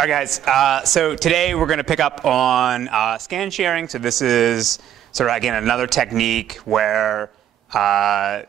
All right, guys. Uh, so today we're going to pick up on uh, scan sharing. So this is sort of again another technique where uh,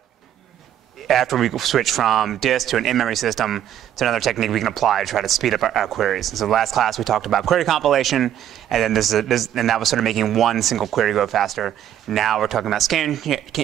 after we switch from disk to an in-memory system, it's another technique we can apply to try to speed up our, our queries. And so last class we talked about query compilation, and then this is this, and that was sort of making one single query go faster. Now we're talking about scan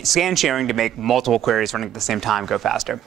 scan sharing to make multiple queries running at the same time go faster.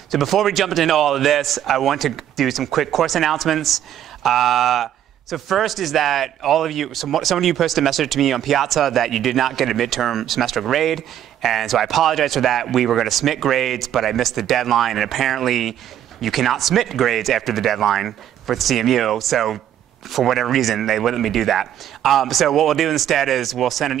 So before we jump into all of this, I want to do some quick course announcements. Uh, so first is that all of you, some, some of you posted a message to me on Piazza that you did not get a midterm semester grade, and so I apologize for that. We were going to submit grades, but I missed the deadline, and apparently you cannot submit grades after the deadline for the CMU. So for whatever reason, they wouldn't let me do that. Um, so what we'll do instead is we'll send an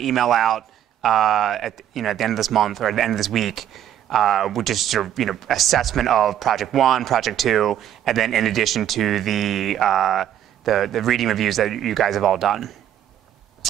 email out uh, at you know at the end of this month or at the end of this week. Uh, which is sort of you know assessment of project one, project two, and then in addition to the uh, the, the reading reviews that you guys have all done.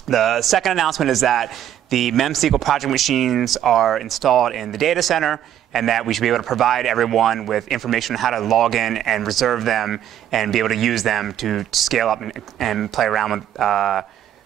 The second announcement is that the MemSQL project machines are installed in the data center and that we should be able to provide everyone with information on how to log in and reserve them and be able to use them to scale up and, and play around with, uh,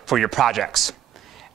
for your projects.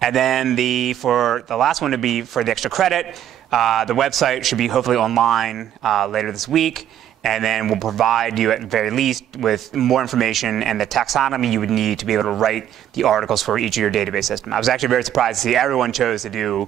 And then the, for the last one to be for the extra credit, uh, the website should be hopefully online uh, later this week and then we'll provide you at the very least with more information and the taxonomy you would need to be able to write the articles for each of your database system. I was actually very surprised to see everyone chose to do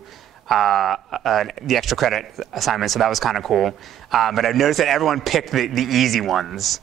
uh, uh, the extra credit assignment, so that was kind of cool. Um, but I've noticed that everyone picked the, the easy ones.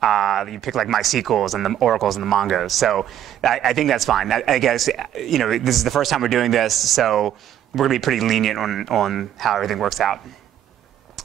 Uh, you pick like MySQLs and the Oracles and the Mongos. So I, I think that's fine. I, I, guess you know this is the first time we're doing this, so we're gonna be pretty lenient on on how everything works out.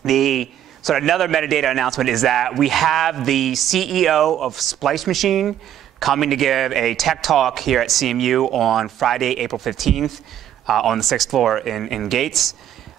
The so another metadata announcement is that we have the CEO of Splice Machine coming to give a tech talk here at CMU on Friday, April 15th uh, on the sixth floor in, in Gates.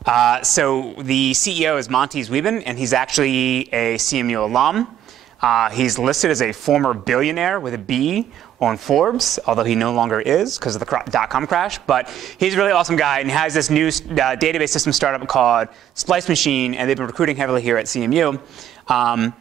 Uh, so the CEO is Monty Zweben, and he's actually a CMU alum. Uh, he's listed as a former billionaire with a B on Forbes, although he no longer is because of the dot-com crash. But he's a really awesome guy and has this new uh, database system startup called Splice Machine, and they've been recruiting heavily here at CMU. Um,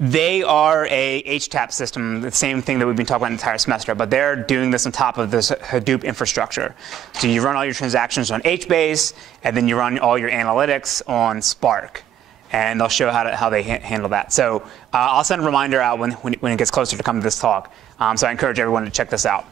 they are a HTAP system, the same thing that we've been talking about the entire semester, but they're doing this on top of this Hadoop infrastructure. So you run all your transactions on HBase, and then you run all your analytics on Spark and they'll show how, to, how they ha handle that. So uh, I'll send a reminder out when, when, when, it gets closer to come to this talk. Um, so I encourage everyone to check this out.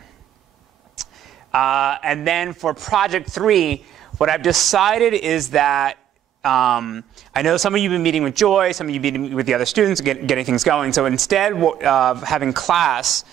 Uh, and then for project three, what I've decided is that um, I know some of you have been meeting with Joy, some of you have been meeting with the other students, get, getting things going. So instead of having class,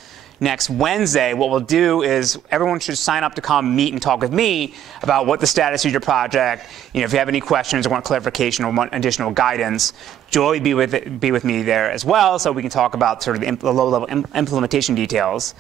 next Wednesday, what we'll do is everyone should sign up to come meet and talk with me about what the status of your project. You know, if you have any questions or want clarification or want additional guidance, Joy be with be with me there as well, so we can talk about sort of the, the low-level implementation details.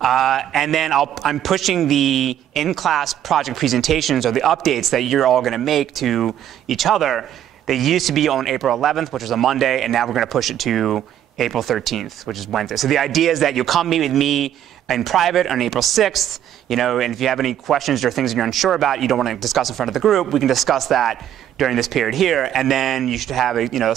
Uh, and then i am pushing the in-class project presentations or the updates that you're all going to make to each other. They used to be on April 11th, which was a Monday, and now we're going to push it to April 13th, which is Wednesday. So the idea is that you'll come meet with me in private on April 6th, you know, and if you have any questions or things that you're unsure about, you don't want to discuss in front of the group, we can discuss that during this period here, and then you should have a, you know, a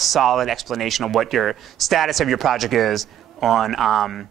solid explanation of what your status of your project is on, um,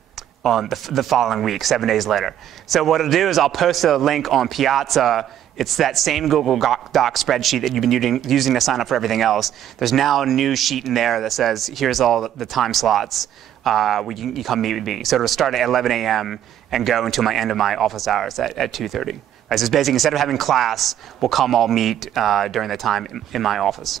on the, the following week, seven days later. So what I'll do is I'll post a link on Piazza it's that same Google Doc spreadsheet that you've been using, using to sign up for everything else. There's now a new sheet in there that says, here's all the time slots uh, where you, you come meet with me. So it'll start at 11 a.m. and go until my end of my office hours at, at 2.30. Right, so it's basically, instead of having class, we'll come all meet uh, during the time in, in my office.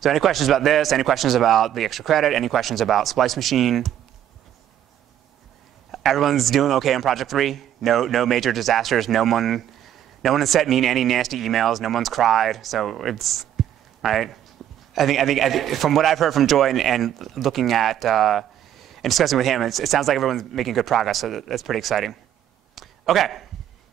So any questions about this? Any questions about the extra credit? Any questions about Splice Machine? Everyone's doing okay on project three? No, no major disasters? No one no one has sent me any nasty emails. No one's cried. So it's, right? I think, I think, I think from what I've heard from Joy and, and looking at uh, and discussing with him, it sounds like everyone's making good progress. So that's pretty exciting. Okay.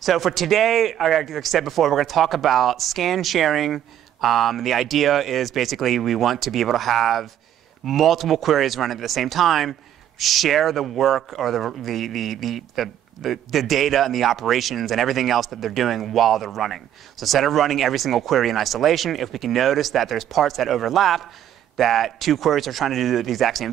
So for today, like I said before, we're going to talk about scan sharing. Um, the idea is basically we want to be able to have multiple queries running at the same time, share the work or the, the, the, the, the the, the data and the operations and everything else that they're doing while they're running. So instead of running every single query in isolation, if we can notice that there's parts that overlap, that two queries are trying to do the exact same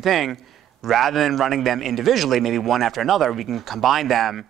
thing, rather than running them individually, maybe one after another, we can combine them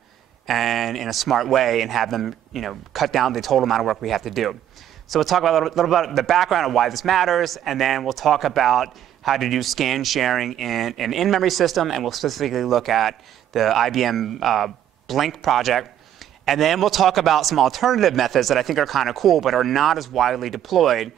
and in a smart way and have them, you know, cut down the total amount of work we have to do. So we'll talk about a little, little about the background of why this matters, and then we'll talk about how to do scan sharing in an in-memory system, and we'll specifically look at the IBM uh, Blink project. And then we'll talk about some alternative methods that I think are kind of cool, but are not as widely deployed,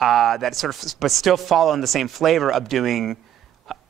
uh, that sort of, but still follow in the same flavor of doing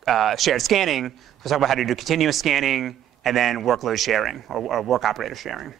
uh, shared scanning. We'll talk about how to do continuous scanning and then workload sharing or, or work operator sharing.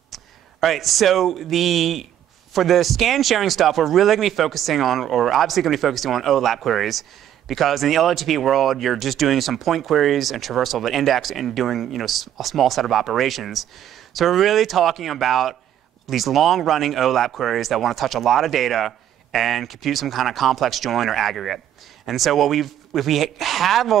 All right, so the for the scan sharing stuff, we're really going to be focusing on, or obviously going to be focusing on OLAP queries, because in the OLTP world, you're just doing some point queries and traversal of an index and doing you know, a small set of operations. So we're really talking about these long-running OLAP queries that want to touch a lot of data and compute some kind of complex join or aggregate. And so what we've, if we have a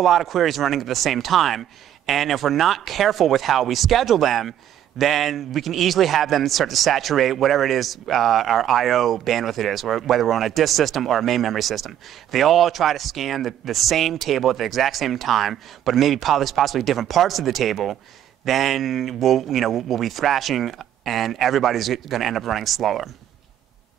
lot of queries running at the same time, and if we're not careful with how we schedule them, then we can easily have them start to saturate whatever it is uh, our I/O bandwidth it is, whether we're on a disk system or a main memory system. they all try to scan the, the same table at the exact same time, but maybe possibly different parts of the table, then we'll, you know, we'll be thrashing and everybody's going to end up running slower.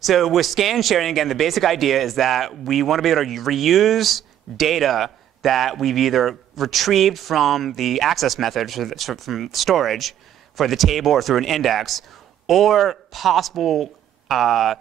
So with scan sharing, again, the basic idea is that we want to be able to reuse data that we've either retrieved from the access method from storage for the table or through an index, or possible uh,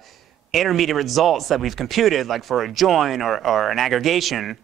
intermediate results that we've computed, like for a join or, or an aggregation,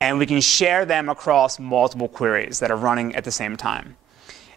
and we can share them across multiple queries that are running at the same time.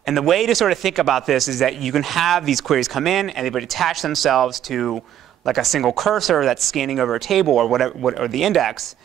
And the way to sort of think about this is that you can have these queries come in and they would attach themselves to like a single cursor that's scanning over a table or whatever, or the index,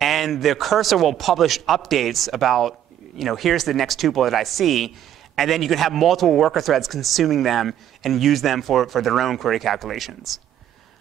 and the cursor will publish updates about, you know, here's the next tuple that I see. And then you can have multiple worker threads consuming them and use them for, for their own query calculations.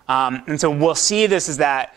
Um, and so we'll see this is that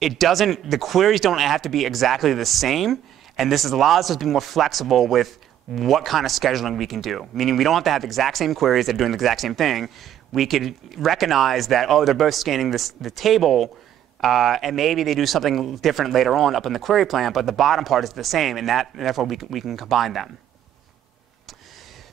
it doesn't, the queries don't have to be exactly the same. And this allows us to be more flexible with what kind of scheduling we can do. Meaning we don't have to have the exact same queries that are doing the exact same thing. We could recognize that, oh, they're both scanning this, the table uh, and maybe they do something different later on up in the query plan, but the bottom part is the same, and, that, and therefore we can, we can combine them.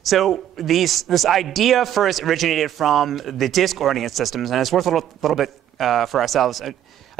So these, this idea first originated from the disk-oriented systems, and it's worth a little, little bit uh, for ourselves. I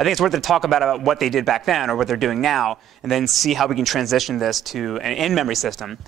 think it's worth to talk about, about what they did back then or what they're doing now, and then see how we can transition this to an in-memory system.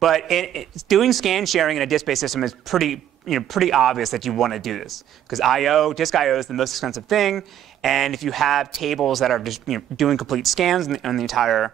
But it, it, doing scan sharing in a disk-based system is pretty, you know, pretty obvious that you want to do this because I/O, disk I/O is the most expensive thing, and if you have tables that are just you know, doing complete scans on the, the entire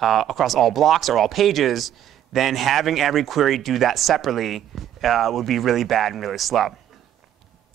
uh, across all blocks or all pages, then having every query do that separately uh, would be really bad and really slow.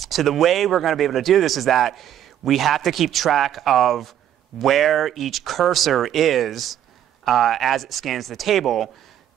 So the way we're going to be able to do this is that we have to keep track of where each cursor is uh, as it scans the table.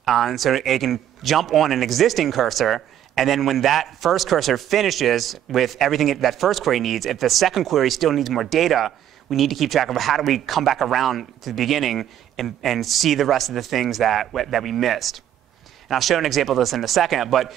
Uh, and so it can jump on an existing cursor and then when that first cursor finishes with everything that first query needs, if the second query still needs more data, we need to keep track of how do we come back around to the beginning and, and see the rest of the things that, that we missed. And I'll show an example of this in a second, but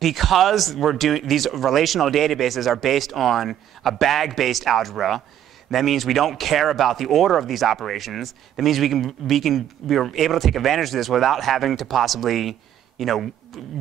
because we're doing these relational databases are based on a bag-based algebra, that means we don't care about the order of these operations. That means we can we can we are able to take advantage of this without having to possibly you know,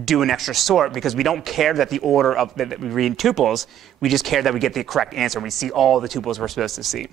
do an extra sort because we don't care that the order of that we read tuples. We just care that we get the correct answer. We see all the tuples we're supposed to see.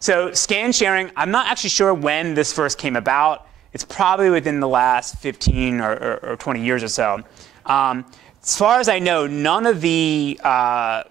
So scan sharing, I'm not actually sure when this first came about. It's probably within the last 15 or, or, or 20 years or so. Um, as far as I know, none of the uh,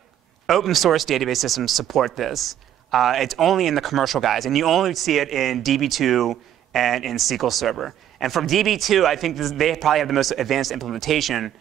open source database systems support this. Uh, it's only in the commercial guys, and you only see it in DB2 and in SQL Server. And from DB2, I think this, they probably have the most advanced implementation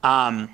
because um,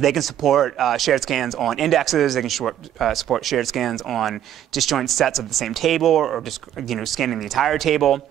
they can support uh, shared scans on indexes. They can short, uh, support shared scans on disjoint sets of the same table or just you know scanning the entire table.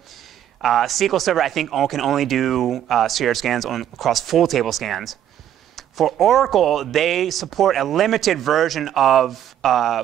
Uh, SQL Server, I think, all can only do uh, shared scans on across full table scans. For Oracle, they support a limited version of, uh,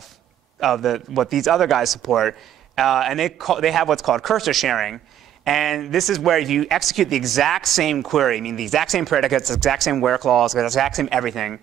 of the, what these other guys support, uh, and they, call, they have what's called cursor sharing. And this is where if you execute the exact same query, I mean the exact same predicates, the exact same where clause, the exact same everything,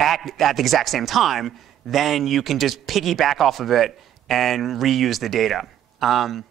at, at the exact same time, then you can just piggyback off of it and reuse the data. Um,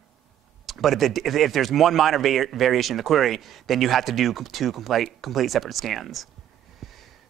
but if, the, if, if, there's one minor va variation in the query, then you have to do two complete, complete separate scans.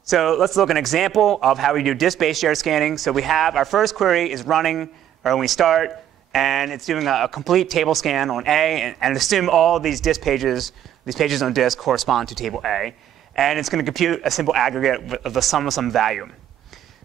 So let's look at an example of how we do disk-based shared scanning. So we have our first query is running, or when we start, and it's doing a, a complete table scan on A, and, and assume all these disk pages, these pages on disk correspond to table A. And it's going to compute a simple aggregate of the sum of some value.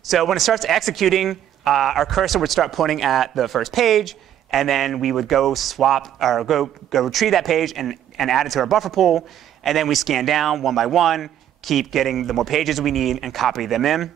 So when it starts executing, uh, our cursor would start pointing at the first page, and then we would go swap or go, go retrieve that page and, and add it to our buffer pool. And then we scan down one by one, keep getting the more pages we need and copy them in.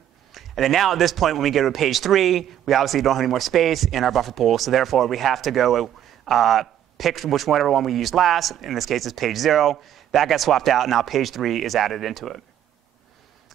And then now at this point, when we go to page three, we obviously don't have any more space in our buffer pool. So therefore, we have to go uh, pick which whatever one we used last. In this case, it's page zero. That gets swapped out. And now page three is added into it.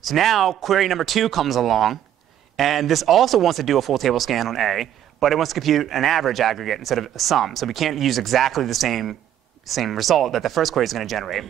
So now query number two comes along. And this also wants to do a full table scan on A but it wants to compute an average aggregate instead of a sum. So we can't use exactly the same, same result that the first query is going to generate.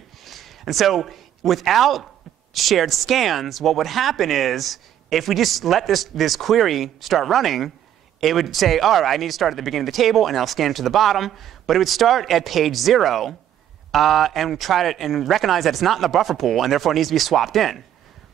And so without shared scans, what would happen is if we just let this, this query start running, it would say, all right, I need to start at the beginning of the table, and I'll scan to the bottom. But it would start at page zero uh, and try to and recognize that it's not in the buffer pool, and therefore it needs to be swapped in.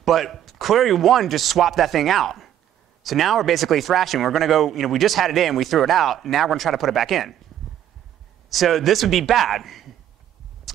But query one just swapped that thing out. So now we're basically thrashing. We're going to go, you know, we just had it in, we threw it out. Now we're going to try to put it back in. So this would be bad.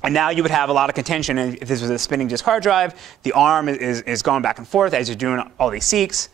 And now you would have a lot of contention. And if this was a spinning disk hard drive, the ARM is, is going back and forth as you're doing all these seeks.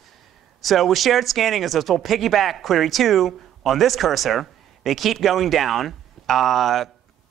So with shared scanning, this will piggyback query 2 on this cursor. They keep going down uh,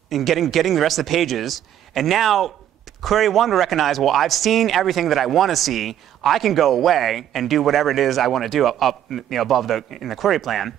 and getting, getting the rest of the pages. And now query 1 will recognize, well, I've seen everything that I want to see. I can go away and do whatever it is I want to do up, up you know, above the, in the query plan.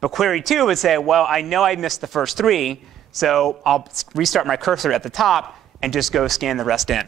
But query 2 would say, well, I know I missed the first three, so I'll restart my cursor at the top and just go scan the rest in.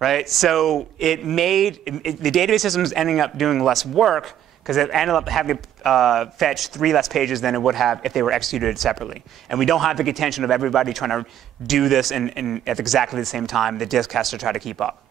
Right? So it made it, the database system is ending up doing less work because it ended up having to uh, fetch three less pages than it would have if they were executed separately. And we don't have the contention of everybody trying to do this in, in, at exactly the same time. The disk has to try to keep up.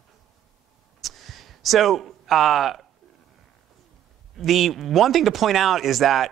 So uh, the one thing to point out is that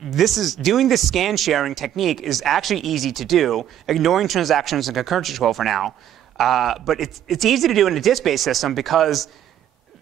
this is doing this scan sharing technique is actually easy to do, ignoring transactions and concurrency control for now. Uh, but it's, it's easy to do in a disk-based system because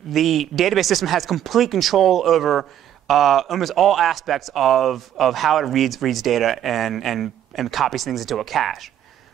the database system has complete control over uh, almost all aspects of, of how it reads, reads data and, and, and copies things into a cache.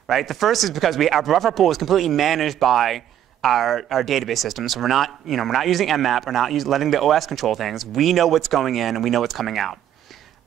Right? The first is because we, our buffer pool is completely managed by our, our database system. So we're not, you know, we're not using mmap. We're not use, letting the OS control things. We know what's going in and we know what's coming out.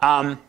Um,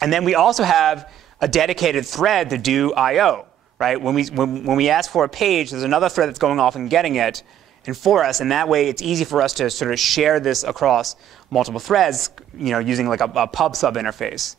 and then we also have a dedicated thread to do I/O. Right? When we when, when we ask for a page, there's another thread that's going off and getting it and for us, and that way it's easy for us to sort of share this across multiple threads, you know, using like a, a pub sub interface.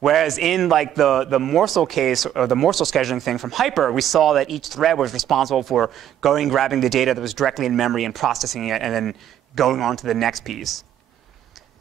Whereas in like the, the morsel case or the morsel scheduling thing from Hyper, we saw that each thread was responsible for going, grabbing the data that was directly in memory and processing it and then going on to the next piece.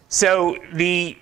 So the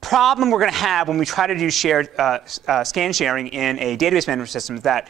problem we're going to have when we try to do shared uh, uh, scan sharing in a database management system is that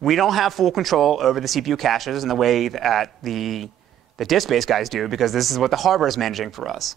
we don't have full control over the CPU caches in the way that the, the disk-based guys do, because this is what the hardware is managing for us.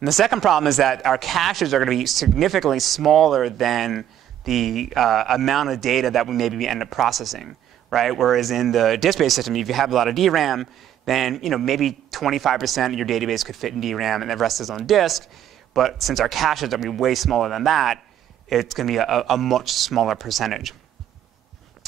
And the second problem is that our caches are going to be significantly smaller than the uh, amount of data that we maybe end up processing, right? Whereas in the disk-based system, if you have a lot of DRAM, then you know maybe 25% of your database could fit in DRAM, and the rest is on disk. But since our caches are going to be way smaller than that, it's going to be a, a much smaller percentage.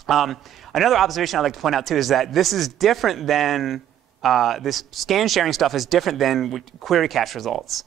Um, another observation I'd like to point out too is that this is different than uh, this scan sharing stuff is different than query cache results,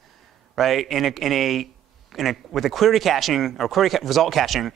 right? In a, in a, in a with a query caching or query ca result caching,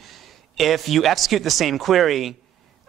if you execute the same query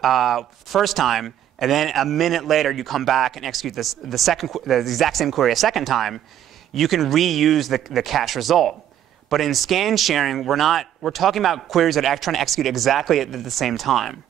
uh, first time and then a minute later you come back and execute this, the second the exact same query a second time, you can reuse the, the cache result. But in scan sharing, we're not we're talking about queries that are trying to execute exactly at the same time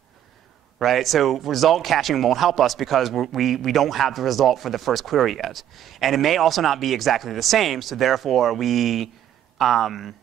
right? So result caching won't help us because we, we don't have the result for the first query yet. And it may also not be exactly the same, so therefore we, um,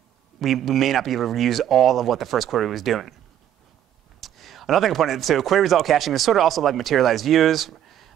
we, we may not be able to reuse all of what the first query was doing. Another thing component, so query result caching is sort of also like materialized views.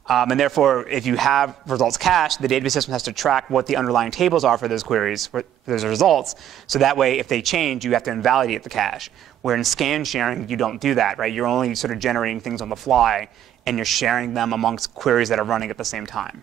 Um, and therefore, if you have results cached, the database system has to track what the underlying tables are for those queries, for those results. So that way, if they change, you have to invalidate the cache. Where in scan sharing, you don't do that, right? You're only sort of generating things on the fly, and you're sharing them amongst queries that are running at the same time.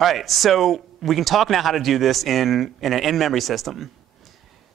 All right, so we can talk now how to do this in, in an in-memory system.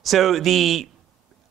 So the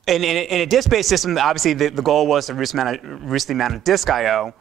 in, in, a disk-based system, obviously the, the, goal was to reduce the amount of disk I/O.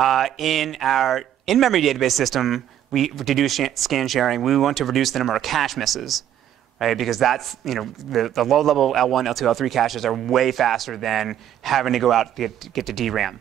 Uh, in our in-memory database system, we to do sh scan sharing, we want to reduce the number of cache misses, right? Because that's you know the, the low-level L1, L2, L3 caches are way faster than having to go out to get, to get to DRAM.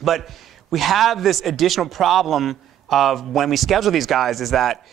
But we have this additional problem of when we schedule these guys is that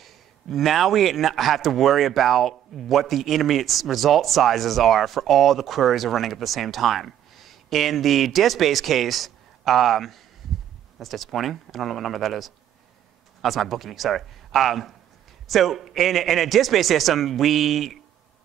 now we have to worry about what the intermediate result sizes are for all the queries are running at the same time. In the disk-based case, um, that's disappointing. I don't know what number that is. That's my booking, sorry. Um, so in, in a disk-based system, we,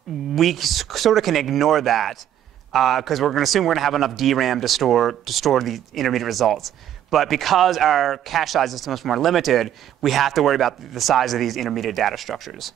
we sort of can ignore that because uh, we're going to assume we're going to have enough DRAM to store, to store the intermediate results. But because our cache size is so much more limited, we have to worry about the size of these intermediate data structures.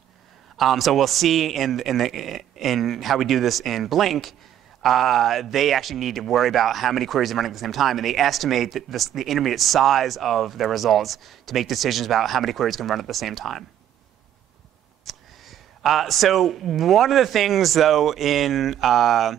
Um, so we'll see in, in, the, in how we do this in Blink, uh, they actually need to worry about how many queries are running at the same time, and they estimate the, the, the intermediate size of their results to make decisions about how many queries can run at the same time. Uh, so one of the things, though, in uh,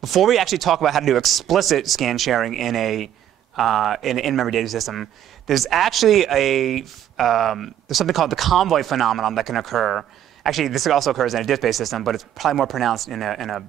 before we actually talk about how to do explicit scan sharing in a uh, in an in-memory data system, there's actually a um, there's something called the convoy phenomenon that can occur. Actually, this also occurs in a disk-based system, but it's probably more pronounced in a in a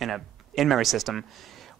in a in-memory system,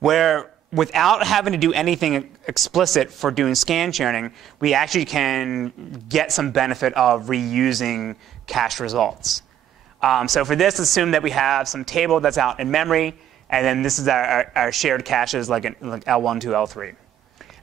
where without having to do anything explicit for doing scan sharing, we actually can get some benefit of reusing cache results. Um, so for this, assume that we have some table that's out in memory, and then this is our, our, our shared caches like, like L1 to L3.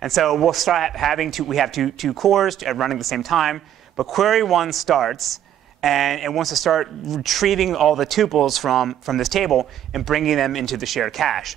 And so we'll start having two, we have two, two cores running at the same time, but query one starts, and it wants to start retrieving all the tuples from, from this table and bringing them into the shared cache.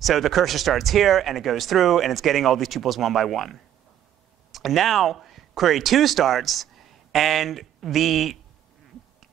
So the cursor starts here, and it goes through, and it's getting all these tuples one by one. And now query two starts, and the,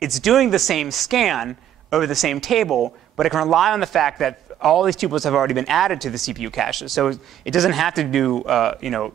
it's doing the same scan over the same table, but it can rely on the fact that all these tuples have already been added to the CPU caches. So it doesn't have to do, uh, you know,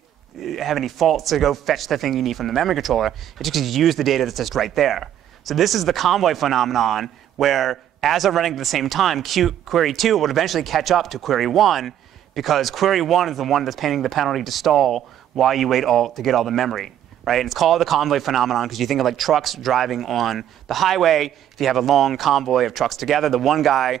have any faults to go fetch the thing you need from the memory controller. It just use the data that's just right there. So this is the convoy phenomenon where as they're running at the same time, Q query 2 would eventually catch up to query 1 because query 1 is the one that's paying the penalty to stall while you wait all, to get all the memory. Right? And it's called the convoy phenomenon because you think of like trucks driving on the highway. If you have a long convoy of trucks together, the one guy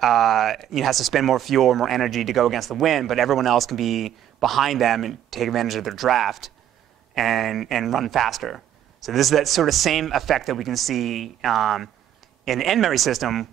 uh, you know, has to spend more fuel or more energy to go against the wind, but everyone else can be behind them and take advantage of their draft and, and run faster. So this is that sort of same effect that we can see um, in an in-memory system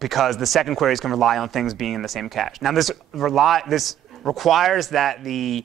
because the second queries can rely on things being in the same cache. Now this, rely, this requires that the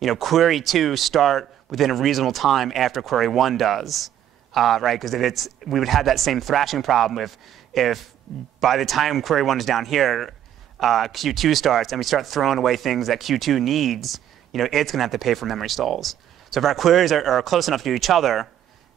you know, query 2 start within a reasonable time after query 1 does, uh, right? Because if it's, we would have that same thrashing problem if, if by the time query one is down here, uh, Q2 starts and we start throwing away things that Q2 needs, you know, it's going to have to pay for memory stalls. So if our queries are, are close enough to each other,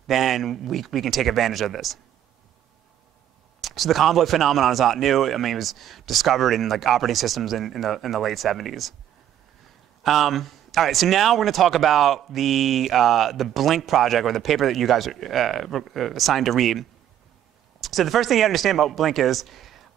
then we, we can take advantage of this. So the convoy phenomenon is not new. I mean, it was discovered in like operating systems in, in the, in the late 70s. Um, all right, so now we're going to talk about the, uh, the Blink project, or the paper that you guys are uh, assigned to read. So the first thing you understand about Blink is,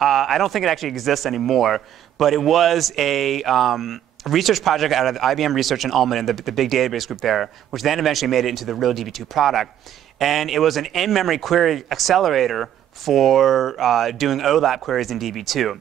uh, I don't think it actually exists anymore, but it was a um, research project out of IBM Research in Almaden, the, the big database group there, which then eventually made it into the real DB2 product. And it was an in-memory query accelerator for uh, doing OLAP queries in DB2.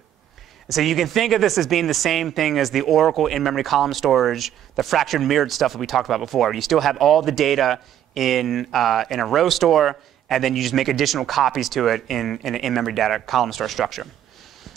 So you can think of this as being the same thing as the Oracle in-memory column storage, the fractured mirrored stuff that we talked about before. You still have all the data in, uh, in a row store, and then you just make additional copies to it in, in an in-memory data column store structure.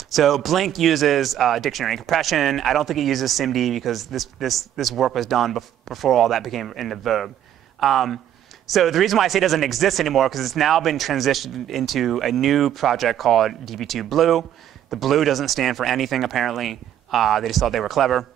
So Blink uses uh, dictionary compression. I don't think it uses SIMD because this, this, this work was done bef before all that became into vogue. Um, so the reason why I say it doesn't exist anymore because it's now been transitioned into a new project called DB2 BLU. The BLU doesn't stand for anything apparently. Uh, they just thought they were clever.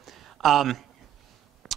Um,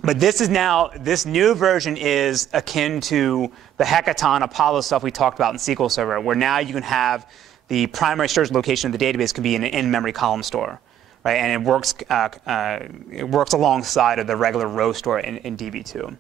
but this is now, this new version is akin to the Hekaton Apollo stuff we talked about in SQL Server, where now you can have the primary storage location of the database can be an in-memory column store, right? And it works, uh, uh, it works alongside of the regular row store in, in DB2. Um,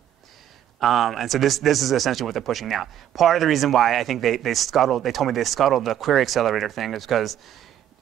and so this, this is essentially what they're pushing now. Part of the reason why I think they, they scuttled, they told me they scuttled the query accelerator thing is because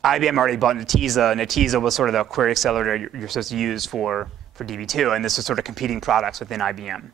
IBM already bought Netezza. Netezza was sort of the query accelerator you're, you're supposed to use for for DB2, and this is sort of competing products within IBM.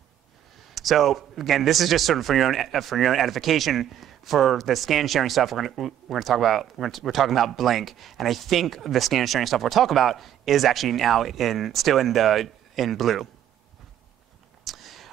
So again, this is just sort of for your own, for your own edification. For the scan sharing stuff, we're going we're to talk about we're, to, we're, talking about Blink, and I think the scan sharing stuff we're talk about is actually now in still in the in BLU. All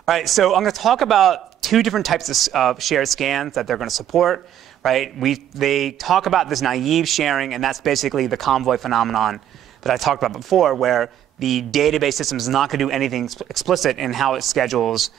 right, so I'm going to talk about two different types of uh, shared scans that they're going to support. Right, we they talk about this naive sharing, and that's basically the convoy phenomenon that I talked about before, where the database system is not going to do anything explicit in how it schedules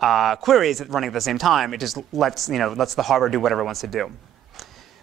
uh, queries running at the same time. It just lets, you know, lets the hardware do whatever it wants to do.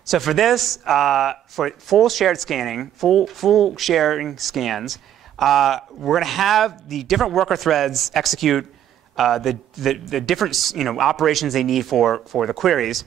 So for this, uh, for full shared scanning, full, full sharing scans, uh, we're going to have the different worker threads execute uh, the, the, the, different you know, operations they need for, for the queries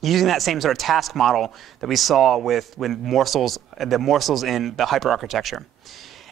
using that same sort of task model that we saw with, with morsels, the morsels in the Hyper architecture.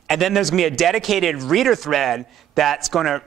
And then there's going to be a dedicated reader thread that's going to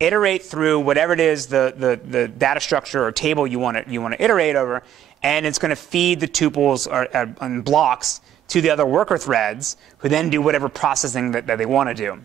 iterate through whatever it is, the, the, the data structure or table you want to, you want to iterate over. And it's going to feed the tuples or, uh, and blocks to the other worker threads, who then do whatever processing that, that they want to do.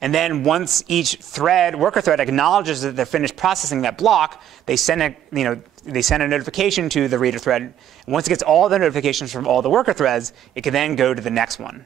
And then once each thread, worker thread, acknowledges that they're finished processing that block, they send a, you know, they send a notification to the reader thread. And once it gets all the notifications from all the worker threads, it can then go to the next one.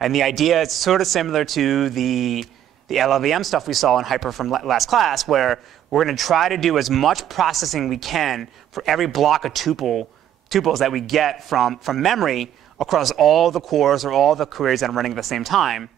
And the idea is sort of similar to the, the LLVM stuff we saw in Hyper from last class, where we're going to try to do as much processing we can for every block of tuple, tuples that we get from, from memory across all the cores or all the queries that are running at the same time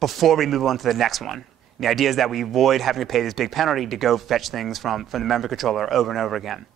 before we move on to the next one. The idea is that we avoid having to pay this big penalty to go fetch things from, from the memory controller over and over again.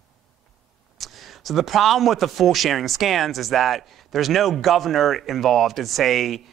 So the problem with the full sharing scans is that there's no governor involved to say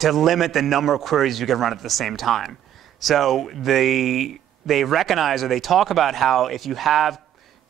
to limit the number of queries you can run at the same time. So they they recognize or they talk about how if you have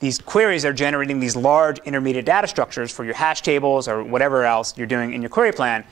these queries that are generating these large intermediate data structures for your hash tables or whatever else you're doing in your query plan,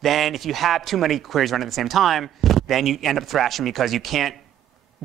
then if you have too many queries running at the same time, then you end up thrashing because you can't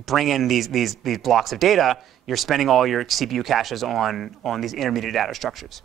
bring in these, these, these blocks of data. You're spending all your CPU caches on, on these intermediate data structures.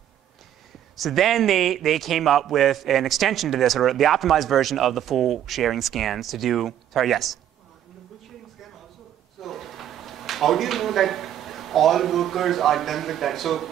So then they, they came up with an extension to this, or the optimized version of the full sharing scans to do, sorry, yes? In the full sharing scan also, so how do you know that all workers are done with that? So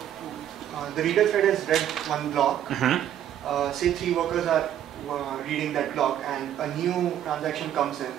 uh, the reader thread has read one block. Mm -hmm. uh, say three workers are uh, reading that block and a new transaction comes in.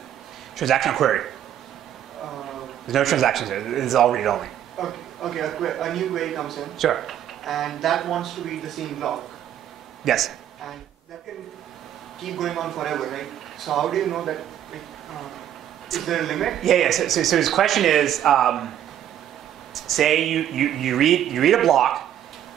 Transaction query. Uh, There's no transactions here. It's all read only. Okay, okay a, a new query comes in. Sure and that wants to read the same block. Yes. And that can keep going on forever, right? So how do you know that? Like, uh, is there a limit? Yeah, yeah. So, so, so his question is, um, say you, you, you read you read a block,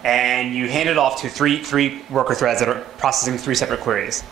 and you hand it off to three three worker threads that are processing three separate queries.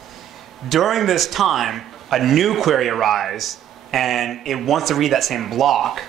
During this time, a new query arises, and it wants to read that same block,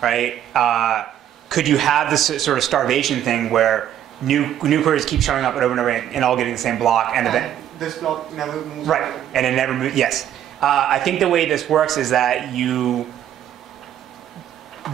right? Uh, could you have this sort of starvation thing where new new queries keep showing up over and over and all getting the same block and, and this block never moves right and it never moves yes. Uh, I think the way this works is that you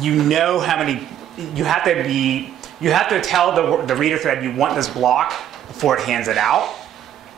you know how many you have to be you have to tell the, the reader thread you want this block before it hands it out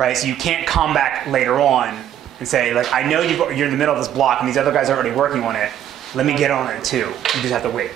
right? So you can't come back later on and say like I know you're in the middle of this block and these other guys are already working on it let me get on it too you just have to wait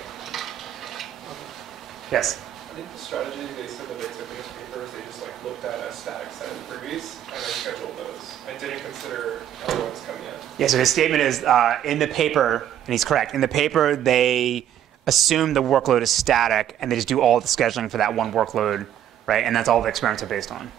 Yes. I think the strategy they said that they took in this paper is they just like looked at a static set of and then scheduled those and didn't consider other ones coming in. Yeah, so his statement is uh, in the paper, and he's correct, in the paper they assume the workload is static and they just do all the scheduling for that one workload, right? And that's all the experiments are based on.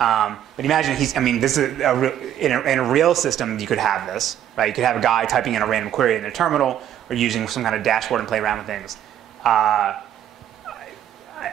Um, but imagine he's, I mean, this is a in, a, in, a, real system, you could have this, right? You could have a guy typing in a random query in a terminal or using some kind of dashboard and play around with things. Uh,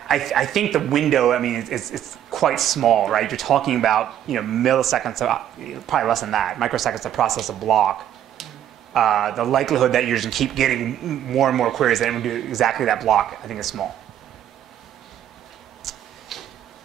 I, I, think the window, I mean, it's, it's, quite small, right? You're talking about, you know, milliseconds, of, probably less than that, microseconds to process a block. uh, the likelihood that you're just keep getting more and more queries that would do exactly that block, I think is small.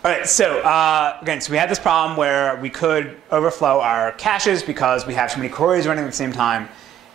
All right, so uh, again, so we had this problem where we could overflow our caches because we have too many queries running at the same time,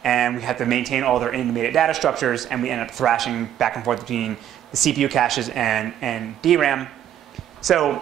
and we have to maintain all their intermediate data structures, and we end up thrashing back and forth between the CPU caches and, and DRAM. So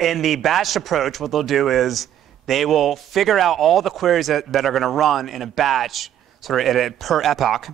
in the batch approach, what they'll do is they will figure out all the queries that, that are going to run in a batch, sort of at a per epoch,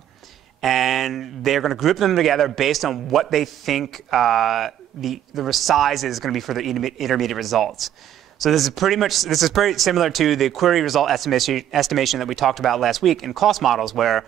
and they're going to group them together based on what they think uh, the, the size is going to be for the intermediate results. So this is pretty much this is pretty similar to the query result estimation, estimation that we talked about last week in cost models, where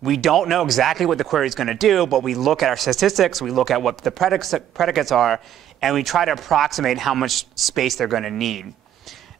we don't know exactly what the query is going to do, but we look at our statistics, we look at what the predicates are, and we try to approximate how much space they're going to need.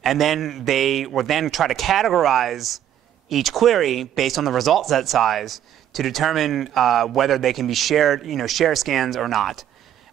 And then they will then try to categorize each query based on the result set size to determine uh, whether they can be shared, you know, share scans or not.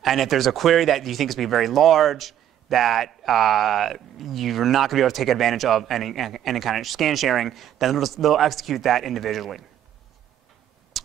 And if there's a query that you think is going to be very large, that uh, you're not going to be able to take advantage of any, any kind of scan sharing, then they'll, they'll execute that individually.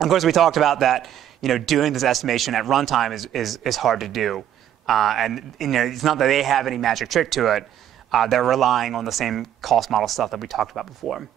Of course, we talked about that. You know, doing this estimation at runtime is, is, is hard to do, uh, and you know, it's not that they have any magic trick to it. Uh, they're relying on the same cost model stuff that we talked about before.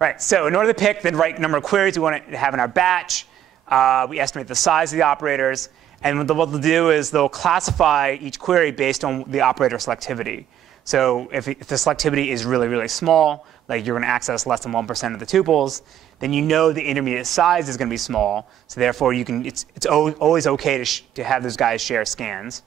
Right. So in order to pick the right number of queries we want to have in our batch, uh, we estimate the size of the operators, and what they'll do is they'll classify each query based on the operator selectivity. So if, if the selectivity is really, really small, like you're going to access less than 1% of the tuples, then you know the intermediate size is going to be small. So therefore, you can, it's, it's always OK to, to have those guys share scans.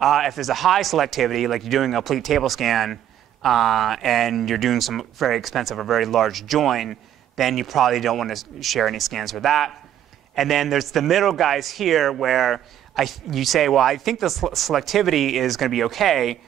Uh, if there's a high selectivity, like you're doing a complete table scan, uh, and you're doing some very expensive or very large join, then you probably don't want to share any scans for that. And then there's the middle guys here where I, you say, well, I think the selectivity is going to be OK,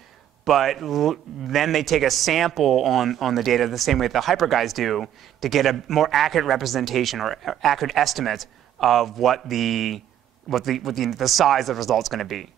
but then they take a sample on, on the data the same way that the hyper guys do to get a more accurate representation or accurate estimate of what the, what the, what the, the size of the result is going to be.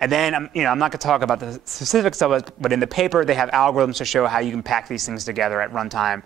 And then, um, you know, I'm not going to talk about the specifics of it, but in the paper, they have algorithms to show how you can pack these things together at runtime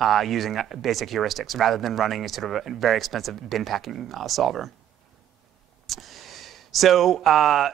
uh, using uh, basic heuristics rather than running a sort of a very expensive bin packing uh, solver. So uh,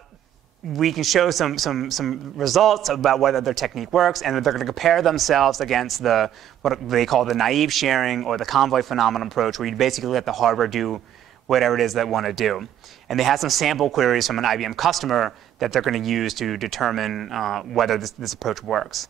we can show some, some, some results about whether their technique works, and they're going to compare themselves against the what they call the naive sharing or the convoy phenomenon approach, where you basically let the hardware do whatever it is they want to do. And they have some sample queries from an IBM customer that they're going to use to determine uh, whether this, this approach works.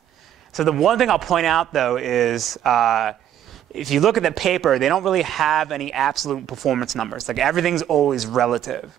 So the one thing I'll point out, though, is uh, if you look at the paper, they don't really have any absolute performance numbers. Like everything's always relative.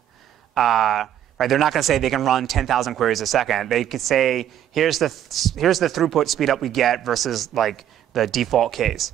Uh, right? They're not going to say they can run 10,000 queries a second. They could say, here's the, th here's the throughput speed up we get versus like the default case.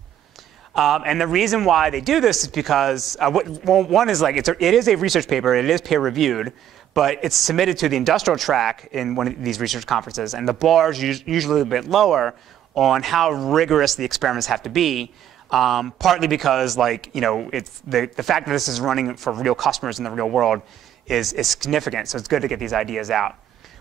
Um, and the reason why they do this is because, uh, what, well, one is like, it's a, it is a research paper, it is peer reviewed, but it's submitted to the industrial track in one of these research conferences, and the bar is usually a bit lower on how rigorous the experiments have to be. Um, partly because, like, you know, it's the, the fact that this is running for real customers in the real world is, is significant. So it's good to get these ideas out.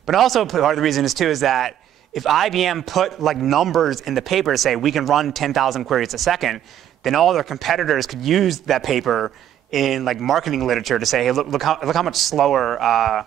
But also part of the reason is too is that if IBM put like numbers in the paper to say we can run 10,000 queries a second, then all their competitors could use that paper in like marketing literature to say, hey, look, look, how, look how much slower uh,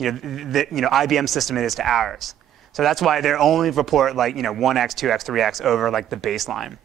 you know, the you know, IBM system is to ours. So that's why they only report like you know 1x, 2x, 3x over like the baseline.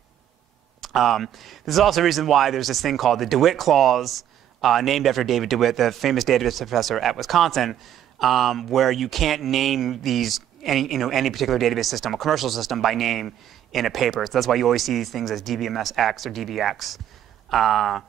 Um, this is also a reason why there's this thing called the DeWitt clause, uh, named after David DeWitt, the famous database professor at Wisconsin, um, where you can't name these any you know any particular database system, or commercial system, by name in a paper. So that's why you always see these things as DBMSX or DBX. Uh,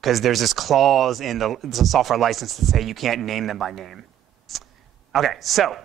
because there's this clause in the, the, software license to say you can't name them by name. Okay, so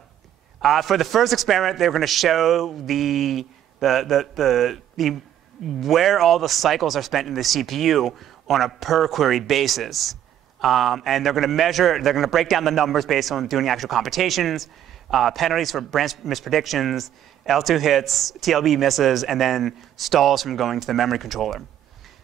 uh, for the first experiment, they're going to show the, the, the, the, the, where all the cycles are spent in the CPU on a per query basis. Um, and they're going to measure, they're going to break down the numbers based on doing actual computations, uh, penalties for branch mispredictions, L2 hits, TLB misses, and then stalls from going to the memory controller.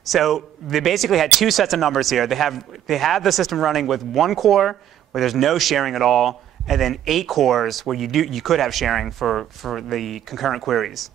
So they basically had two sets of numbers here. They have, they have the system running with one core where there's no sharing at all, and then eight cores where you, do, you could have sharing for, for the concurrent queries.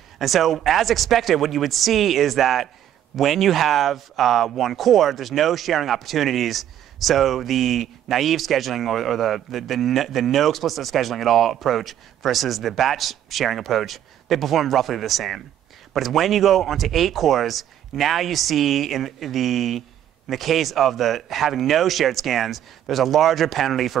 And so as expected, what you would see is that when you have uh, one core, there's no sharing opportunities. So the naive scheduling or, or the, the, the, no, the no explicit scheduling at all approach versus the batch sharing approach, they perform roughly the same. But when you go onto eight cores, now you see in the in the case of the having no shared scans, there's a larger penalty for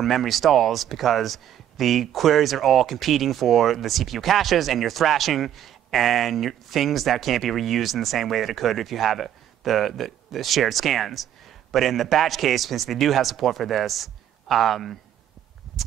memory stalls because the queries are all competing for the CPU caches and you're thrashing and things that can't be reused in the same way that it could if you have the, the, the, shared scans. But in the batch case, since they do have support for this, um,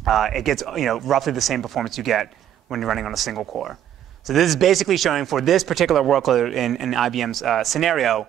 uh, it gets you know roughly the same performance you get when you're running on a single core. So this is basically showing for this particular workload in, in IBM's uh, scenario,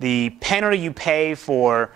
the penalty you pay for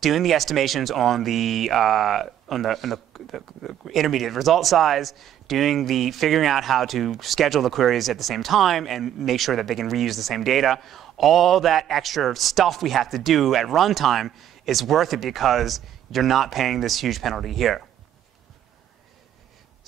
doing the estimations on the, uh, on the, on the, the, the, intermediate result size, doing the figuring out how to schedule the queries at the same time and make sure that they can reuse the same data. All that extra stuff we have to do at runtime is worth it because you're not paying this huge penalty here.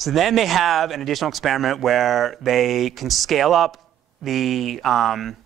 So then they have an additional experiment where they can scale up the, um,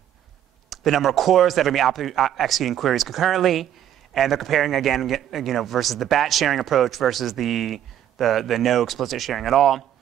the number of cores that are going to be uh, executing queries concurrently, and they're comparing again, you know, versus the batch sharing approach versus the, the, the no explicit sharing at all.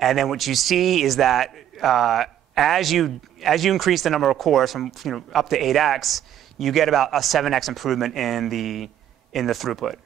And then what you see is that uh, as you as you increase the number of cores from you know, up to 8x, you get about a 7x improvement in the in the throughput.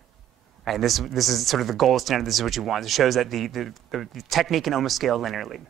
And this this is sort of the gold standard. This is what you want. It shows that the, the, the technique can almost scale linearly.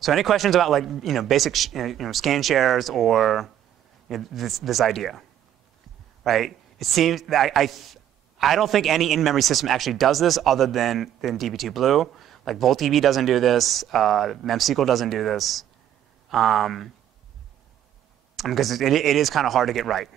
So any questions about like you know basic you know, scan shares or you know, this this idea, right? It seems I, I I don't think any in-memory system actually does this other than than DB2 BLU. Like VoltDB doesn't do this. Uh, MemSQL doesn't do this. Um, because it, it is kind of hard to get right,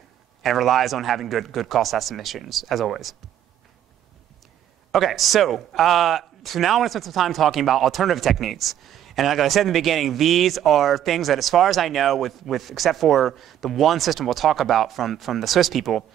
and relies on having good good cost estimations as always. Okay, so uh, so now I want to spend some time talking about alternative techniques. And like I said in the beginning, these are things that, as far as I know, with, with except for the one system we'll talk about from, from the Swiss people,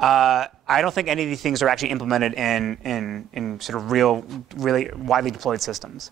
uh, I don't think any of these things are actually implemented in, in, in sort of real, really widely deployed systems.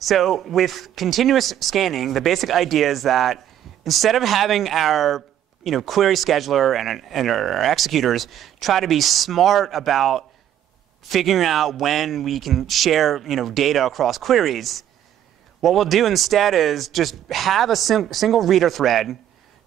So with continuous scanning, the basic idea is that instead of having our you know, query scheduler and, and our executors try to be smart about figuring out when we can share you know, data across queries, what we'll do instead is just have a single reader thread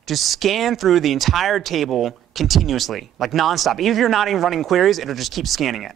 just scan through the entire table continuously, like nonstop. Even if you're not even running queries, it'll just keep scanning it.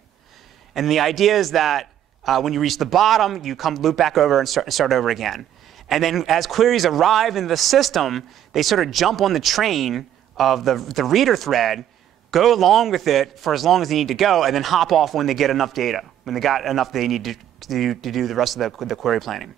And the idea is that uh, when you reach the bottom, you come loop back over and start, start over again. And then as queries arrive in the system, they sort of jump on the train of the, the reader thread, go along with it for as long as they need to go, and then hop off when they get enough data, when they got enough they need to, to, do, to do the rest of the, the query planning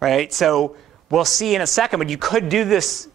right? So we'll see in a second, but you could do this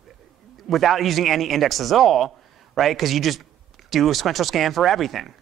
without using any indexes at all, right? Because you just do a sequential scan for everything.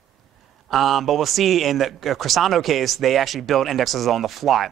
Um, but we'll see in the uh, Crescendo case, they actually build indexes on the fly.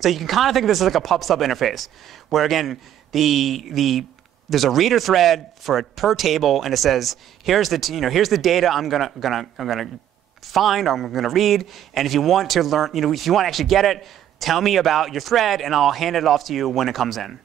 So you can kind of think of this as like a pub sub interface, where again, the, the, there's a reader thread for per table, and it says, here's the, you know, here's the data I'm gonna, gonna, I'm gonna find, or I'm gonna read, and if you want to learn, you know, if you want to actually get it, Tell me about your thread, and I'll hand it off to you when it comes in.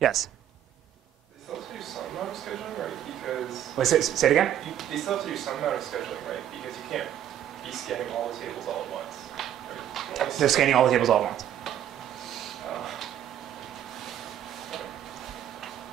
Yes? They still have to do some amount of scheduling, right? Because... Wait, say, say it again? You, they still have to do some amount of scheduling, right? Because you can't be scanning all the tables all at once. Right? They're scanning all the tables all at once. Uh,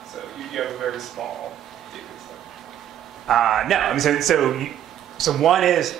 so you, have a very small data set. Uh, no, I mean, so, so, you, so one is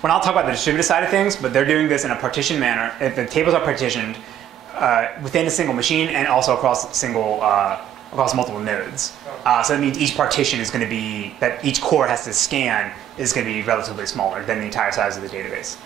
when I'll talk about the distributed side of things, but they're doing this in a partitioned manner. If the tables are partitioned uh, within a single machine and also across single uh, across multiple nodes. Uh, so that means each partition is going to be that each core has to scan is going to be relatively smaller than the entire size of the database.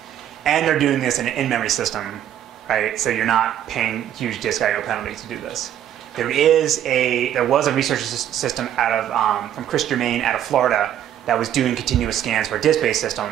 And they're doing this in an in-memory system, right? So you're not paying huge disk I/O penalties to do this. There is a there was a research system out of um, from Chris Jermaine out of Florida that was doing continuous scans for a disk-based system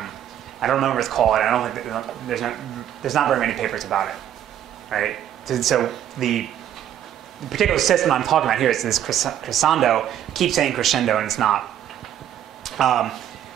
I don't remember what it's called. I don't think there's not, there's not very many papers about it, right? So the, the particular system I'm talking about here is this crescendo. keep saying crescendo and it's not. Um,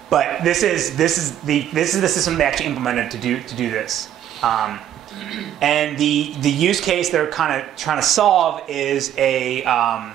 but this is this is the this is the system they actually implemented to do to do this. Um, And the, the use case they're kind of trying to solve is a, um,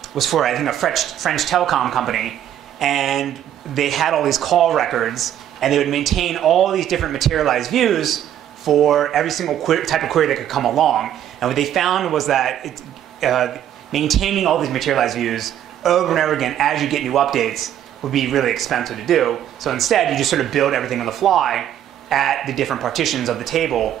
was for, I think, a French, French telecom company. And they had all these call records, and they would maintain all these different materialized views for every single type of query that could come along. And what they found was that it, uh, maintaining all these materialized views over and over again as you get new updates would be really expensive to do. So instead, you just sort of build everything on the fly at the different partitions of the table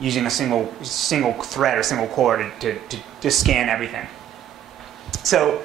using a single single thread or single core to, to, to, to scan everything. So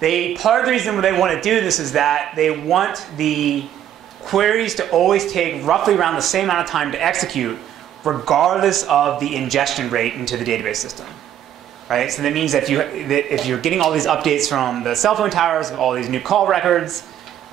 they part of the reason they want to do this is that they want the queries to always take roughly around the same amount of time to execute, regardless of the ingestion rate into the database system. Right? So that means that if you that if you're getting all these updates from the cell phone towers, all these new call records,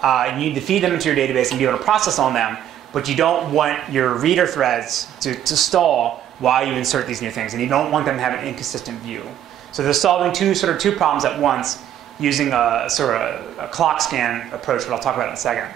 uh, you need to feed them into your database and be able to process on them. But you don't want your reader threads to, to stall while you insert these new things, and you don't want them to have an inconsistent view. So they're solving two sort of two problems at once using a sort of a clock scan approach, but I'll talk about in a second.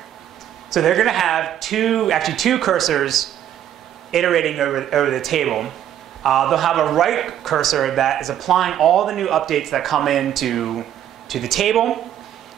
So they're going to have two, actually two cursors iterating over, over the table. Uh, they'll have a write cursor that is applying all the new updates that come into to the table,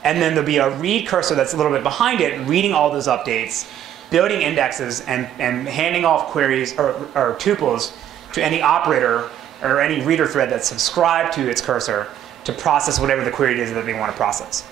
and then there'll be a read cursor that's a little bit behind it, reading all those updates, building indexes, and, and handing off queries or, or tuples to any operator or any reader thread that's subscribed to its cursor to process whatever the query is that they want to process.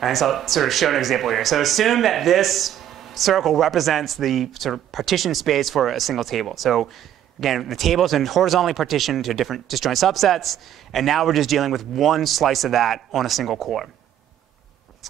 And so I'll sort of show an example here. So assume that this circle represents the sort of partition space for a single table. So again, the table has been horizontally partitioned to different disjoint subsets, and now we're just dealing with one slice of that on a single core.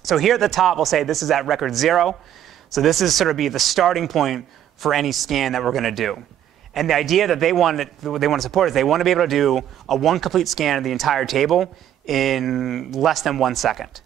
So here at the top, we'll say this is at record zero. So this is sort of be the starting point for any scan that we're going to do. And the idea that they want to, they want to support is they want to be able to do a one complete scan of the entire table in less than one second.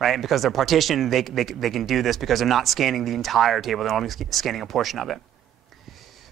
Right? And because they're partitioned, they, they, they can do this because they're not scanning the entire table, they're only scanning a portion of it.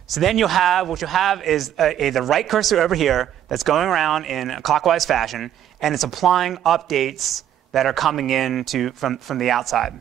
So then you'll have, what you'll have is uh, a, a, the right cursor over here that's going around in a clockwise fashion, and it's applying updates that are coming in to, from, from the outside.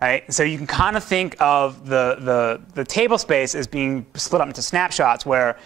Right? So you can kind of think of the, the, the table space as being split up into snapshots where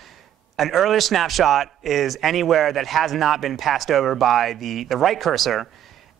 an earlier snapshot is anywhere that has not been passed over by the, the write cursor,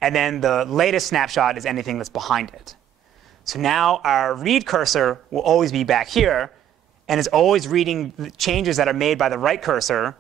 and then the latest snapshot is anything that's behind it. So now our read cursor will always be back here, and is always reading the changes that are made by the write cursor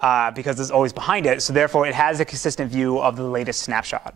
uh, because it's always behind it. So therefore, it has a consistent view of the latest snapshot.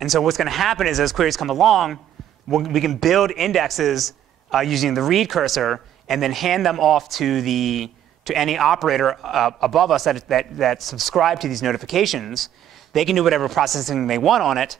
And so what's going to happen is as queries come along, we can build indexes uh, using the read cursor and then hand them off to the to any operator uh, above us that, that, that subscribe to these notifications. They can do whatever processing they want on it,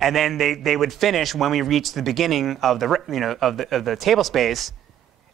and then they, they would finish when we reach the beginning of the you know of the, of the table space,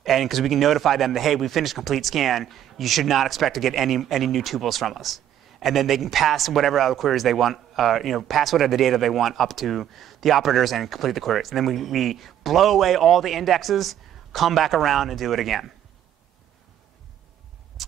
and because we can notify them that hey we finished complete scan, you should not expect to get any any new tuples from us and then they can pass whatever other queries they want, uh, you know, pass whatever the data they want up to the operators and complete the queries. And then we, we blow away all the indexes, come back around and do it again.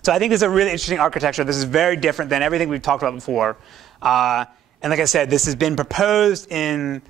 So I think this is a really interesting architecture. This is very different than everything we've talked about before. Uh, and like I said, this has been proposed in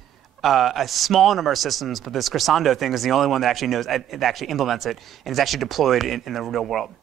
uh, a small number of systems, but this Crescendo thing is the only one that actually knows, that actually implements it, and is actually deployed in, in the real world.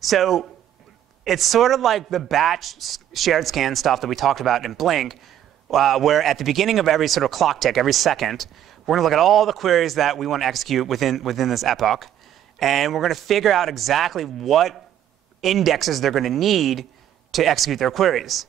So it's sort of like the batch shared scan stuff that we talked about in Blink, uh, where at the beginning of every sort of clock tick, every second, we're going to look at all the queries that we want to execute within, within this epoch, and we're going to figure out exactly what indexes they're going to need to execute their queries.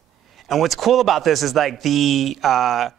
And what's cool about this is like the uh,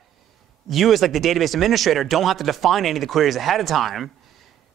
you as like the database administrator don't have to define any of the queries ahead of time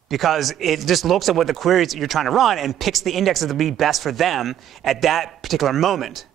because it just looks at what the queries you're trying to run and picks the indexes that would be best for them at that particular moment.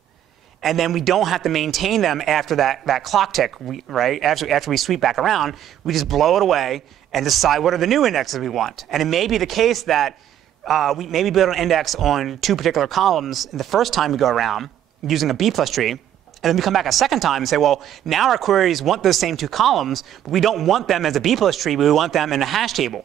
And then we don't have to maintain them after that, that clock tick, we, right? After, after we sweep back around, we just blow it away and decide what are the new indexes we want. And it may be the case that uh, we maybe build an index on two particular columns the first time we go around using a B plus tree, and then we come back a second time and say, well, now our queries want those same two columns, but we don't want them as a B plus tree, we want them in a hash table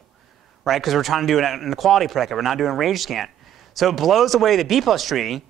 right? Because we're trying to do an inequality predicate. We're not doing range scan. So it blows away the B plus tree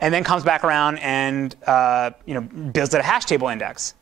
and then comes back around and uh, you know, builds a hash table index.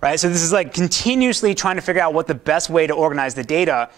Right? So this is like continuously trying to figure out what the best way to organize the data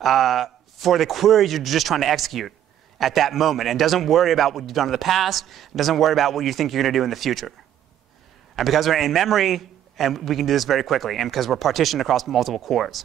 uh, for the queries you're just trying to execute at that moment and doesn't worry about what you've done in the past, doesn't worry about what you think you're going to do in the future. And because we're in memory, and we can do this very quickly, and because we're partitioned across multiple cores.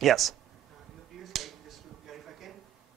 Yes? In the previous slide, just to clarify, can,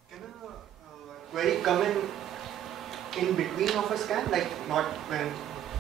can a query come in in between of a scan, like not when?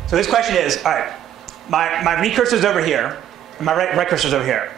So this question is, all right, my, my read cursor is over here, and my cursor is over here.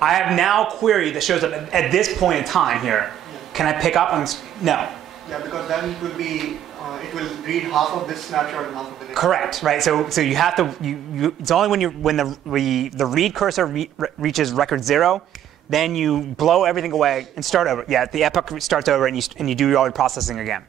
I have now a query that shows up at, at this point in time here. Can I pick up on, no. Yeah, because then it will be, uh, it will read half of this snapshot and half of the next. Correct, right? So, so you have to, you, you, it's only when you, when the, we, the read cursor re, re- reaches record zero, then you blow everything away and start over. Yeah, the epoch starts over and you, and you do all your processing again.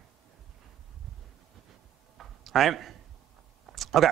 All right? Okay.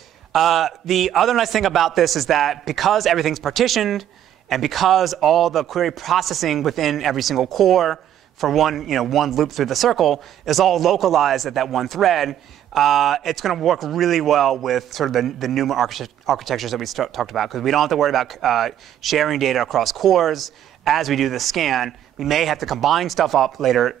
Uh, the other nice thing about this is that because everything's partitioned and because all the query processing within every single core for one, you know, one loop through the circle is all localized at that one thread, uh, it's going to work really well with sort of the, the NUMA architect- architectures that we talked about because we don't have to worry about uh, sharing data across cores as we do the scan. We may have to combine stuff up later,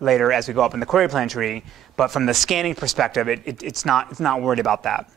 later as we go up in the query plan tree, but from the scanning perspective, it, it, it's, not, it's not worried about that.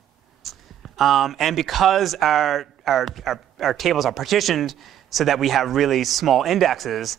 Um, and because our, our, our, our tables are partitioned so that we have really small indexes,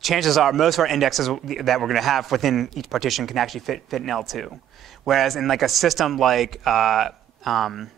chances are most of our indexes that we're going to have within each partition can actually fit, fit in L2. Whereas in like a system like, uh, um,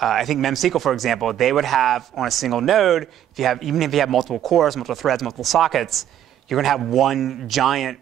uh, I think MemSQL, for example, they would have on a single node, if you have, even if you have multiple cores, multiple threads, multiple sockets, you're going to have one giant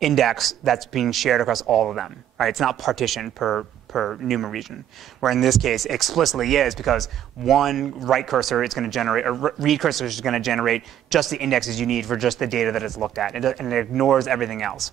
index that's being shared across all of them. Right? It's not partitioned per, per NUMA region. Where in this case, explicitly is because one write cursor is going to generate, or read cursor is going to generate just the indexes you need for just the data that it's looked at, and it, ignores everything else.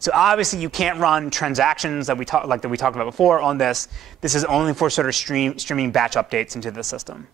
So obviously you can't run transactions that we talk, like that we talked about before on this. This is only for sort of stream, streaming batch updates into the system.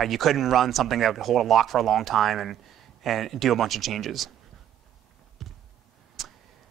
Right? You couldn't run something that would hold a lock for a long time and, and do a bunch of changes.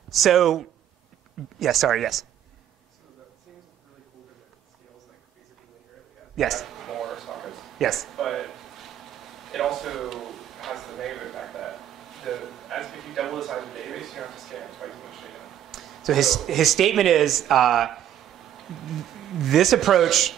So, yeah, sorry, yes. So that seems really cool because it scales like basically linearly as you Yes. more sockets. Yes. But it also has the negative impact that the as if you double the size of the database, you don't have to scan twice as much data. So his, his statement is uh, this approach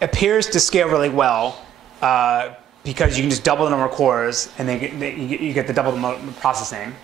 appears to scale really well uh, because you can just double the number of cores and then you get- the double the processing.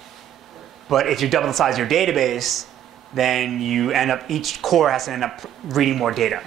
But if you double the size of your database, then you end up each core has to end up reading more data,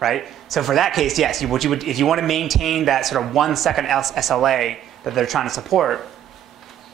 right? So for that case, yes, you, what you would if you want to maintain that sort of one second SLA that they're trying to support,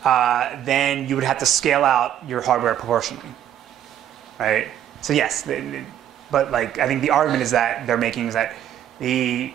uh, then you would have to scale out your hardware proportionally right? So yes, but like I think the argument is that they're making is that the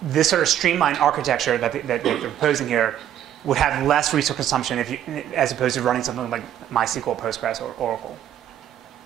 this sort of streamlined architecture that, they, that they're proposing here would have less resource consumption if you, as opposed to running something like MySQL, Postgres, or Oracle.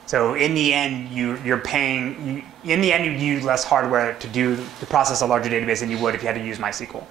So in the end, you, you're paying. You, in the end, you use less hardware to do to process a larger database than you would if you had to use MySQL.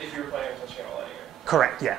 If you were planning on touching all. Correct. Yeah.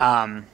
Um,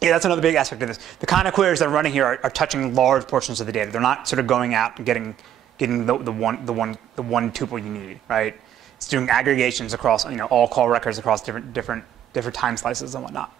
yeah, that's another big aspect of this. The kind of queries that are running here are, are touching large portions of the data. They're not sort of going out and getting getting the, the one the one the one tuple you need, right? It's doing aggregations across you know all call records across different different different time slices and whatnot.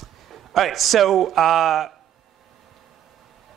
All right, so uh,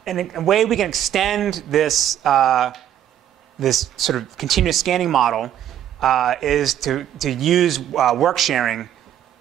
and a way we can extend this uh, this sort of continuous scanning model uh, is to, to use uh, work sharing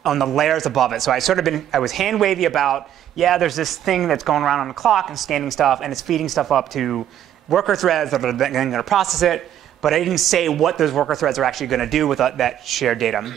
on the layers above it. So I sort of been, I was hand wavy about, yeah, there's this thing that's going around on the clock and scanning stuff, and it's feeding stuff up to worker threads that are then going to process it. But I didn't say what those worker threads are actually going to do with that- that shared data.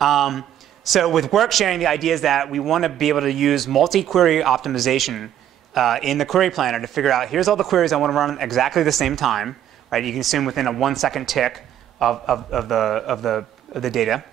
Um, so with work sharing, the idea is that we want to be able to use multi-query optimization uh, in the query planner to figure out here's all the queries I want to run exactly the same time. Right? You can assume within a one second tick of, of, of, the, of, the, of the data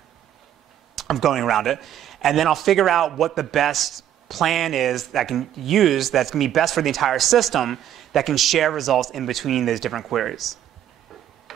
of going around it. And then I'll figure out what the best plan is that I can use that's going to be best for the entire system that can share results in between those different queries.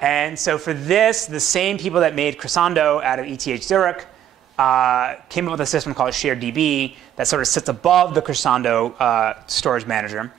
And so for this, the same people that made Crescendo out of ETH Zurich uh, came up with a system called SharedDB that sort of sits above the Crescendo uh, storage manager.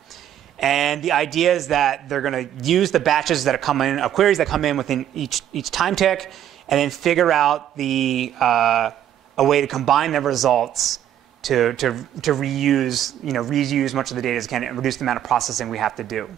And the idea is that they're going to use the batches that come in, of queries that come in within each, each time tick, and then figure out the uh, a way to combine the results to, to, to reuse, you know, reuse much of the data as can and reduce the amount of processing we have to do.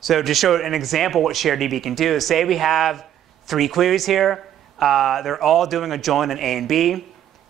So to show an example what SharedDB can do, say we have three queries here. Uh, they're all doing a join on A and B,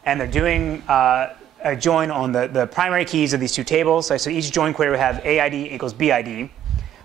and they're doing uh, a join on the, the primary keys of these two tables. So, so each join query would have AID equals BID.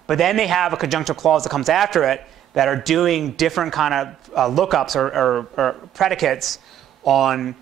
But then they have a conjunctive clause that comes after it that are doing different kind of uh, lookups or, or, or predicates on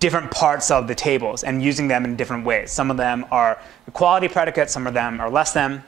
different parts of the tables and using them in different ways. Some of them are equality predicates, some of them are less than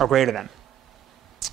or greater than.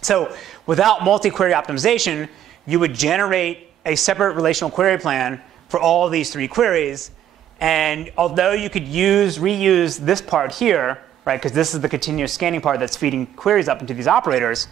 So without multi-query optimization, you would generate a separate relational query plan for all these three queries. And although you could use, reuse this part here, right, because this is the continuous scanning part that's feeding queries up into these operators,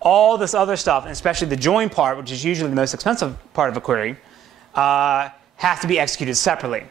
all this other stuff, and especially the join part, which is usually the most expensive part of a query, uh, has to be executed separately.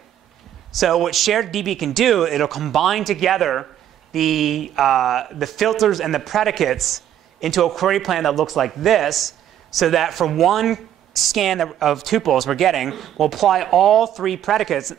So what SharedDB can do, it'll combine together the, uh, the filters and the predicates into a query plan that looks like this, so that for one scan of tuples we're getting, we'll apply all three predicates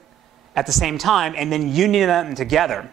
at the same time and then union them together.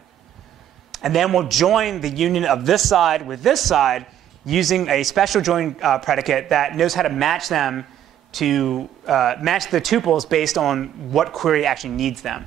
And then we'll join the union of this side with this side using a special join uh, predicate that knows how to match them to uh, match the tuples based on what query actually needs them.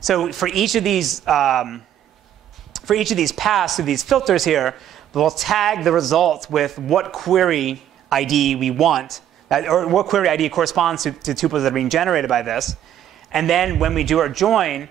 So for each of these, um, for each of these paths through these filters here, we'll tag the results with what query ID we want, Uh, or what query ID corresponds to, to tuples that are being generated by this. And then when we do our join,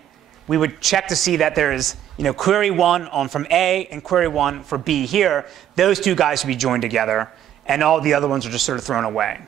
we would check to see that there's you know, query one on from A and query one for B here. Those two guys would be joined together, and all the other ones are just sort of thrown away.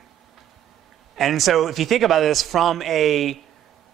And so if you think about this from a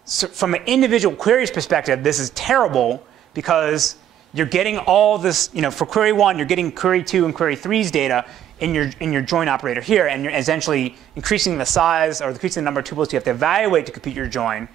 from an individual queries perspective, this is terrible because you're getting all this, you know, for query one, you're getting query two and query three's data in your in your join operator here, and you're essentially increasing the size or increasing the number of tuples you have to evaluate to compute your join.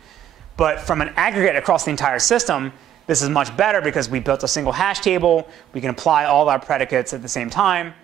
But from an aggregate across the entire system, this is much better because we built a single hash table. We can apply all our predicates at the same time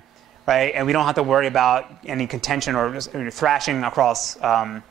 right? And we don't have to worry about any contention or thrashing across um,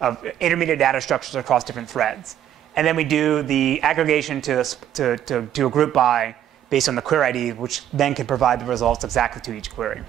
of intermediate data structures across different threads. And then we do the aggregation to, to, to do a group by based on the query ID, which then can provide the results exactly to each query.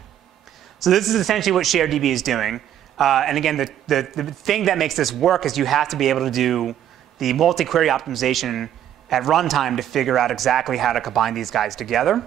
So this is essentially what SharedDB is doing. Uh, and again, the, the, the thing that makes this work is you have to be able to do the multi-query optimization at runtime to figure out exactly how to combine these guys together.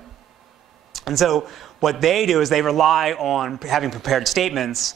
And so what they do is they rely on having prepared statements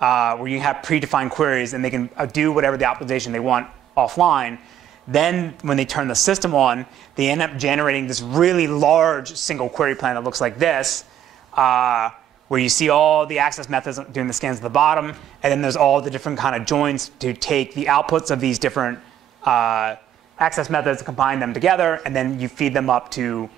uh, where you have predefined queries and they can uh, do whatever the optimization they want offline. Then when they turn the system on, they end up generating this really large single query plan that looks like this, uh, where you see all the access methods doing the scans at the bottom, and then there's all the different kind of joins to take the outputs of these different uh, access methods, combine them together, and then you feed them up to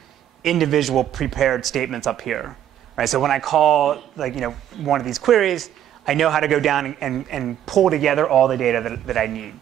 individual prepared statements up here. Right? So when I call like, you know, one of these queries, I know how to go down and, and, pull together all the data that, that I need.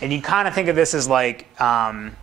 And you kind of think of this as like, um,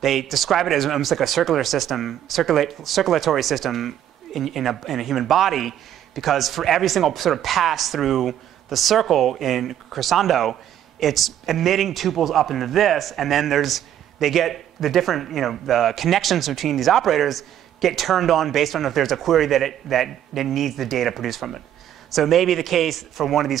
they describe it as almost like a circular system, circulate, circulatory system in, in, a, in a human body, because for every single sort of pass through the circle in Crescendo, it's emitting tuples up into this, and then there's they get the different, you know, the connections between these operators get turned on based on if there's a query that, it, that, needs the data produced from it. So maybe the case for one of these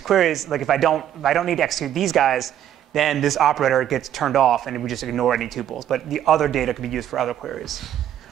queries, like if I don't, if I don't need to execute these guys, then this operator gets turned off and we just ignore any tuples. But the other data could be used for other queries.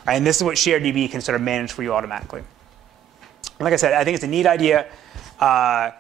Right, and this is what SharedDB can sort of manage for you automatically. Like I said, I think it's a neat idea. Uh,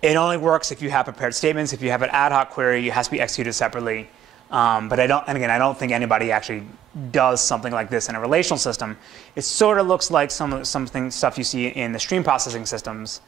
it only works if you have prepared statements. If you have an ad hoc query, it has to be executed separately. Um, but I don't, and again, I don't think anybody actually does something like this in a relational system. It sort of looks like some something stuff you see in the stream processing systems.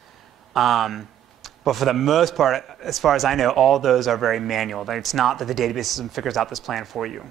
Um, but for the most part, as far as I know, all those are very manual. It's not that the database system figures out this plan for you.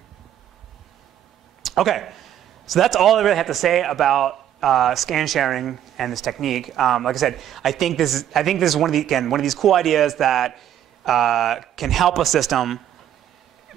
Okay, so that's all I really have to say about uh, scan sharing and this technique. Um, like I said, I think this is I think this is one of the again one of these cool ideas that uh, can help a system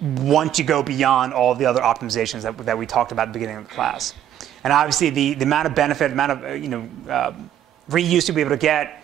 once you go beyond all the other optimizations that, that we talked about at the beginning of the class. And obviously the, the amount of benefit, amount of uh, you know, uh, reuse you'll be able to get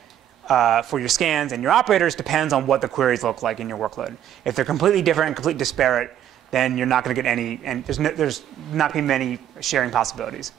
uh, for your scans and your operators depends on what the queries look like in your workload. If they're completely different completely disparate, then you're not going to get any, and there's, no, there's not going to be many sharing possibilities.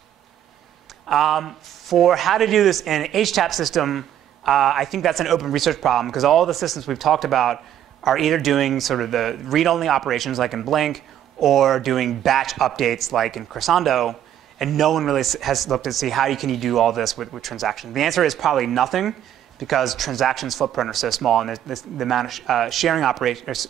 Um, for how to do this in an HTAP system, uh, I think that's an open research problem because all the systems we've talked about are either doing sort of the read-only operations like in Blink or doing batch updates like in Crescendo, and no one really has looked to see how you can you do all this with, with transactions. The answer is probably nothing because transactions footprint are so small and the, the amount of uh, sharing operations,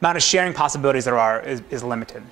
amount of sharing possibilities there are is, is limited.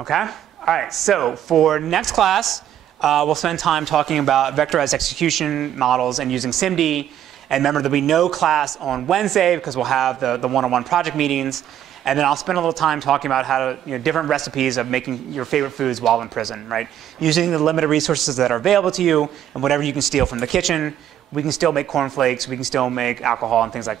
Okay? All right, so for next class, uh, we'll spend time talking about vectorized execution models and using SIMD. And remember, there'll be no class on Wednesday because we'll have the, the one-on-one project meetings. And then I'll spend a little time talking about how to, you know, different recipes of making your favorite foods while in prison, right? Using the limited resources that are available to you and whatever you can steal from the kitchen. We can still make cornflakes, we can still make alcohol and things like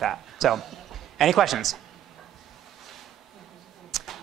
that. So, any questions?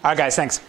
All right, guys, thanks.